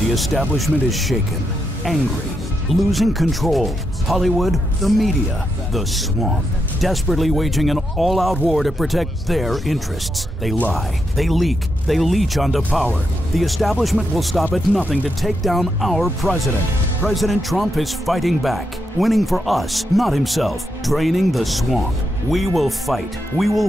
The establishment is shaken, angry, losing control. Hollywood, the media, the swamp, desperately waging an all out war to protect their interests. They lie, they leak, they leech onto power. The establishment will stop at nothing to take down our president. President Trump is fighting back, winning for us, not himself, draining the swamp. We will fight. We will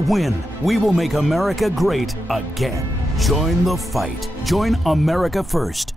win. We will make America great again. Join the fight. Join America First.